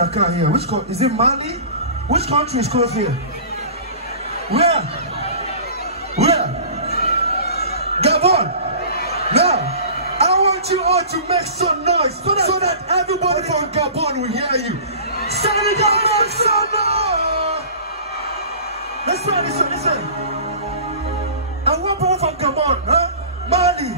Dakar here? Which is it Mali? Which country is close here?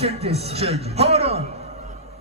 Change this. Change it. Hold on.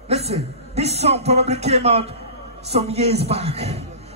Listen, this song probably came out some years back.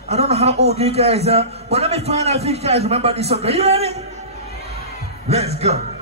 I don't know how old you guys are, but let me find out if you guys remember this song. Are you ready? Let's go.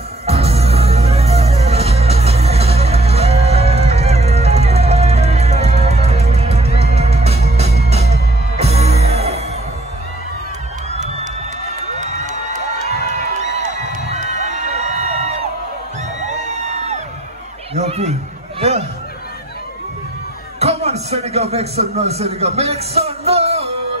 On, Senegal, make some noise, Senegal. Make some noise.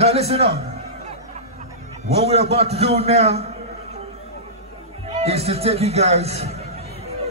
Now listen up. What we're about to do now is to take you guys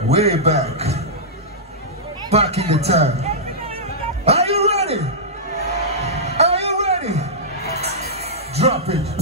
way back. Back in the time. Are you ready? Are you ready? Drop it.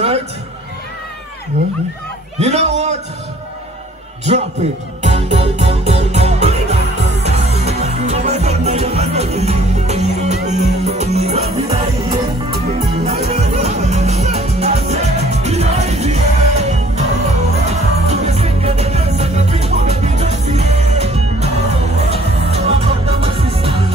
Us